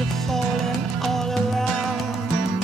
are falling all around.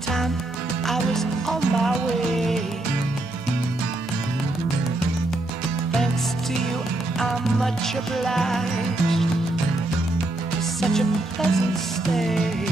Time I was on my way. Thanks to you, I'm much obliged. Such a pleasant stay.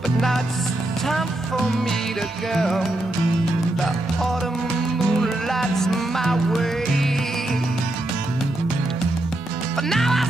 But now it's time for me to go. The autumn lights my way. But now I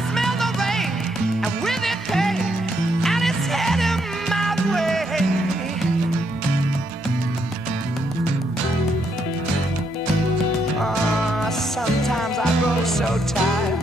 Tired.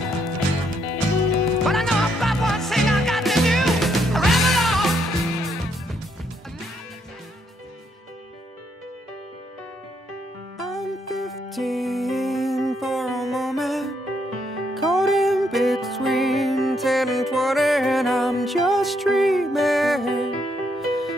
But I know about one thing I got to do. Ran along. I'm 15 for a moment, caught in between 10 and 20, and I'm just dreaming,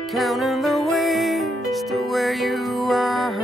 counting the ways to where you are.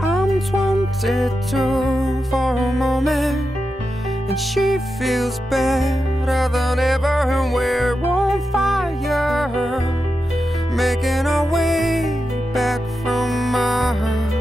I'm 22 she feels better than ever, and we're on fire, making our way back from Mars.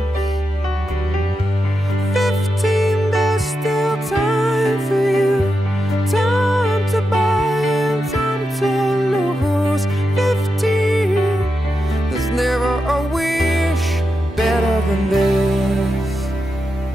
15, there's still time for you, time to buy and time to lose. 15, there's never a wish better than this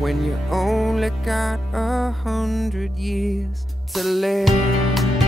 when you only got a hundred years to live.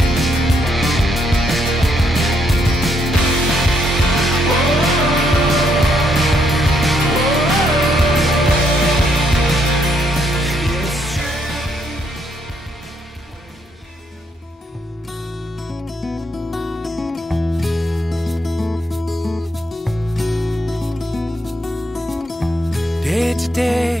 Day.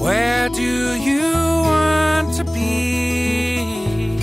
Where do you want to be?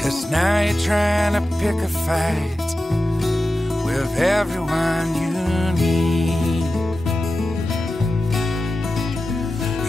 Cause now you're trying to pick a fight with everyone you need.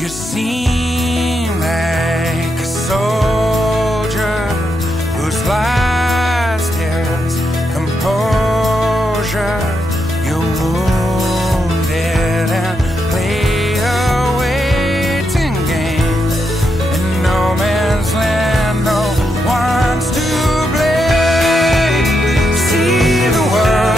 You seem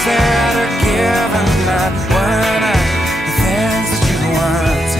things that are given, not what I, the things that you want.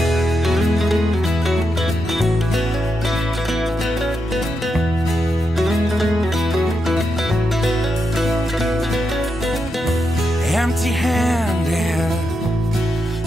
Empty handed,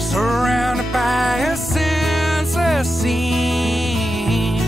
surrounded by a senseless scene,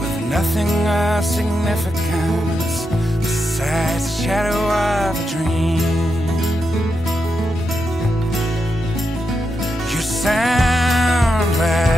with nothing of significance besides the shadow of a dream. You sound like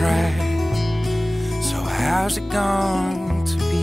right. So how's it going to be?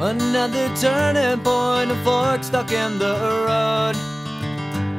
Another turning point, a fork stuck in the road.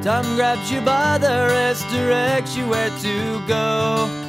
Time grabs you by the wrist, directs you where to go.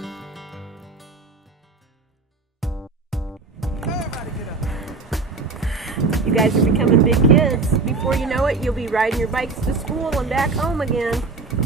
You guys are becoming big kids. Before you know it, you'll be riding your bikes to school and back home again.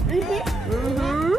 Mhm. Mm-hmm.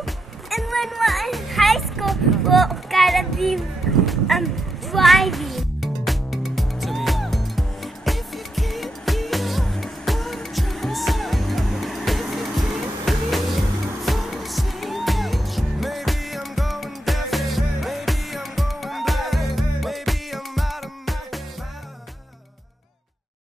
And when we're in high school, we're gonna be